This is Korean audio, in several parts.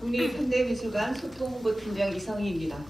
국립현대미술관 소통홍보 팀장 이성희입니다.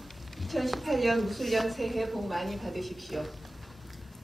2018년 무술년 새해 복 많이 받으십시오.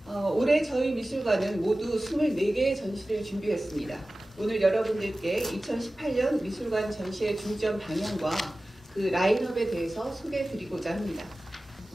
어, 올해 저희 미술관은 모두 24개의 전시를 준비했습니다. 오늘 여러분들께 2018년 미술관 전시의 중점 방향과 그 라인업에 대해서 소개해 드리고자 합니다.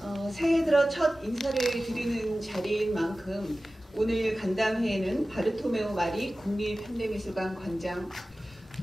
어, 새해 들어 첫 인사를 드리는 자리인 만큼 오늘 간담회에는 바르토메오 마리 국립현대미술관 관장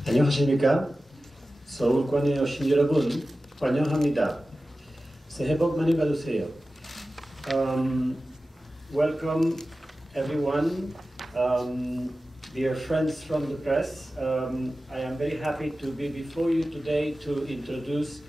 안녕하십니까? 서울관에 오신 여러분 환영합니다. 새해 복 많이 받으세요. Um, welcome everyone, um, dear friends from the press. Um, I am very happy to be before you today to introduce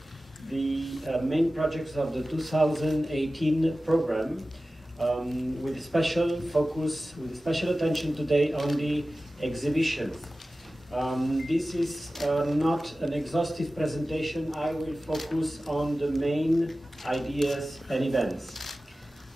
the uh, main projects of the 2018 program um, with special focus, with special attention today on the exhibitions. Um, this is uh, not an exhaustive presentation. I will focus on the main ideas and events.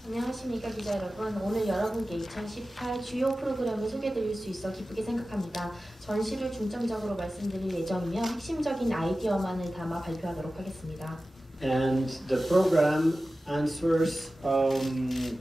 안녕하십니까 기자 여러분. 오늘 여러분께 2018 주요 프로그램을 소개드릴 수 있어 기쁘게 생각합니다. 전시를 중점적으로 말씀드릴 예정이며 핵심적인 아이디어만을 담아 발표하도록 하겠습니다. And the program answers um,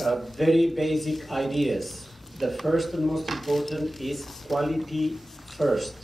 uh, very basic ideas. The first and most important is quality first.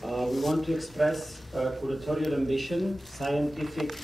Uh, we want to express uh, curatorial ambition, scientific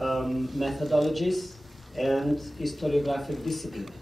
um, methodologies, and historiographic discipline.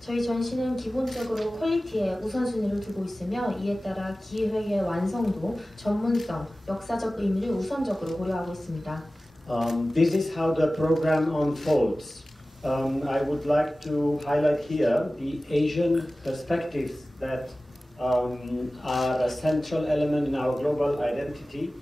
저희 전시는 기본적으로 퀄리티에 우선순위를 두고 있으며 이에 따라 기획의 완성도, 전문성, 역사적 의미를 우선적으로 고려하고 있습니다. Um, this is how the program unfolds. Um, I would like to highlight here the Asian perspectives that um, are a central element in our global identity.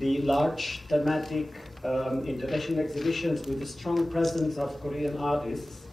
The large thematic um, international exhibitions with a strong presence of Korean artists,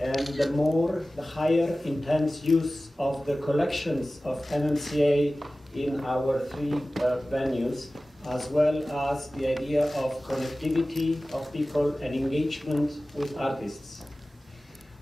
and the more, the higher intense use of the collections of NMCA in our three uh, venues, as well as the idea of connectivity of people and engagement with artists.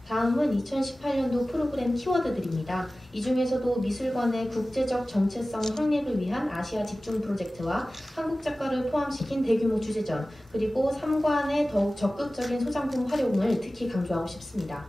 다음은 2018년도 프로그램 키워드들입니다. 이 중에서도 미술관의 국제적 정체성 확립을 위한 아시아 집중 프로젝트와 한국 작가를 포함시킨 대규모 주제전, 그리고 3관의 더욱 적극적인 소장품 활용을 특히 강조하고 싶습니다.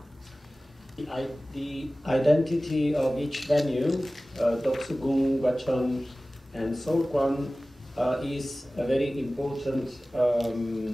The, identity of each venue, uh, Doksugung, Gwachon, and Seolkwon, uh, is a very important um,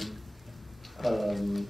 um,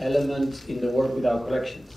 element in the work with our collections.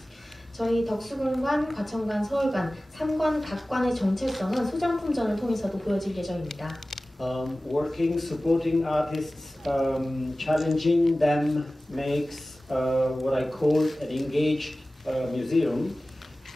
저희 덕수궁관, 과천관, 서울관, 3관 각 관의 정체성은 소장품전을 통해서도 보여질 예정입니다. Um, working, supporting artists, um, challenging them makes uh, what I call an engaged uh, museum.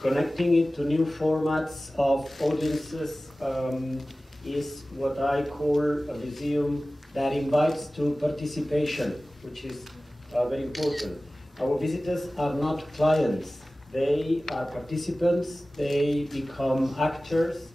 Connecting it to new formats of audiences um, is what I call a museum that invites to participation, which is uh, very important. Our visitors are not clients, they are participants, they become actors,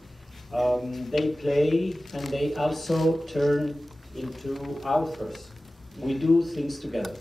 um, they play and they also turn into authors. We do things together.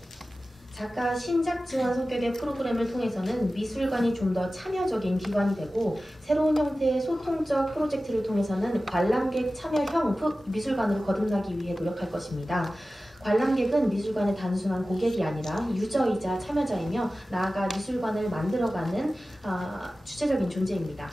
작가 신작 지원 성격의 프로그램을 통해서는 미술관이 좀 더 참여적인 기관이 되고 새로운 형태의 소통적 프로젝트를 통해서는 관람객 참여형 프- 미술관으로 거듭나기 위해 노력할 것입니다. 관람객은 미술관의 단순한 고객이 아니라 유저이자 참여자이며 나아가 미술관을 만들어가는 아, 주체적인 존재입니다.